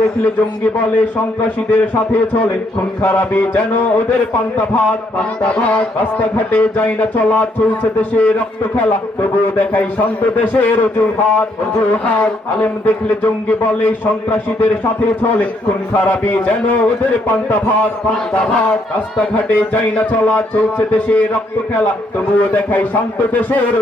দেখলে জঙ্গি বলে, সন্ত্রাসীদের সাথে চলে। খুন খারাপি যেন ওদের পান্তা ভাত পান্তা ভাত। রাস্তাঘাটে যাই না চলা, চলছে দেশে রক্ত খেলা। তবুও দেখাই শান্ত দেশের অজুহাত অজুহাত। আলেম দেখলে জঙ্গি বলে, সন্ত্রাসীদের সাথে চলে। খুন খারাপি যেন ওদের পান্তা ভাত পান্তা ভাত। রাস্তাঘাটে যাই না চলা, চলছে দেশে রক্ত খেলা। তবুও দেখাই শান্ত দেশের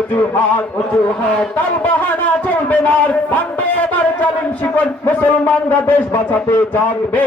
অজুহাত অজুহাত। তার বাহানা চলবে না আর মুসলমানরা দেশ বাঁচাতে জাগবে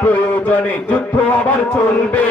প্রয়োজনে যুদ্ধ আবার চলবে।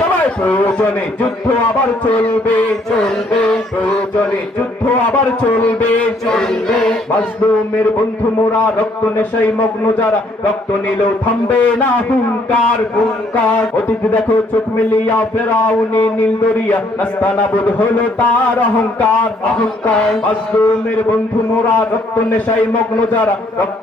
সবাই প্রয়োজনে যুদ্ধ আবার চলবে চলবে প্রয়োজনে যুদ্ধ আবার চলবে চলবে। মাজলুমের বন্ধু মোরা, রক্ত নেশাই মগ্ন যারা, রক্ত নিলেও থামবে না হুঙ্কার হুঙ্কার। অতীত দেখো, চোখ মিলিয়া ফেরাউনি, নীল দরিয়া নাস্তানা বোধ হলো তার অহংকার। অহংকার। মাজলুমের বন্ধু মোরা, রক্ত নেশাই মগ্ন যারা, রক্ত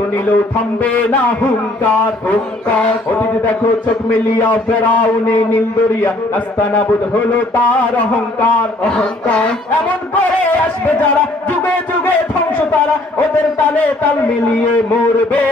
নিলেও থামবে না হুঙ্কার হুঙ্কার। অতীত দেখো, চোখ মিলিয়া ফেরাউনি, নীল দরিয়া নাস্তানা বোধ হলো তার অহংকার। অহংকার। এমন করে আসবে যারা যুগে যুগে ধ্বংস তারা ওদের তালে তাল মিলিয়ে মরবে।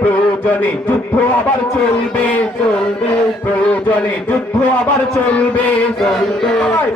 প্রয়োজনে যুদ্ধ আবার চলবে। চলবে। প্রয়োজনে যুদ্ধ আবার চলবে।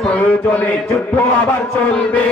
প্রয়োজনে যুদ্ধ আবার চলবে।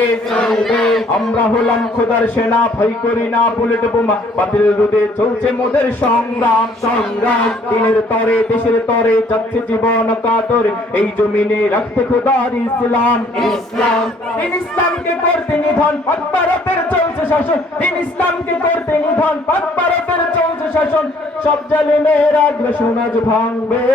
আমরা হলাম খোদার সেনা ভয় করি না বুলেট বোমা। বাতিল রোদে চলছে মোদের সংগ্রাম। সংগ্রাম। দিনের তরে দেশের তরে যাচ্ছে জীবন কাতরে। এই জমিনে রাখতে খোদার ইসলাম। ইসলাম। দিন ইসলামকে করতে নিধন পাক ভারতের চলছে শাসন। দিন ইসলামকে করতে নিধন পাক ভারতের চলছে শাসন। সব জালিমের আগ্রাসন আজ ভাঙবে।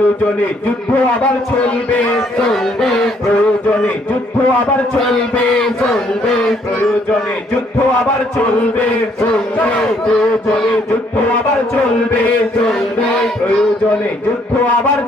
প্রয়োজনে যুদ্ধ আবার চলবে চলবে, প্রয়োজনে যুদ্ধ আবার চলবে চলবে, প্রয়োজনে যুদ্ধ আবার চলবে চলবে, প্রয়োজনে যুদ্ধ আবার চলবে চলবে, প্রয়োজনে যুদ্ধ আবার